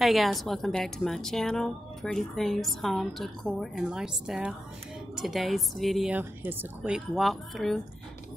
hey guys welcome back to my channel pretty things home decor and lifestyle. Today's video is a quick walkthrough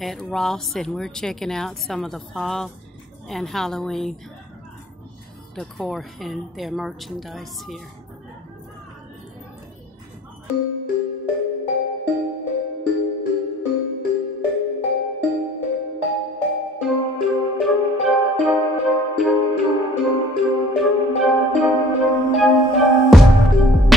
at Ross and we're checking out some of the fall and Halloween decor and their merchandise here.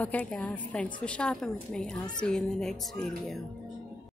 Okay guys, thanks for shopping with me. I'll see you in the next video.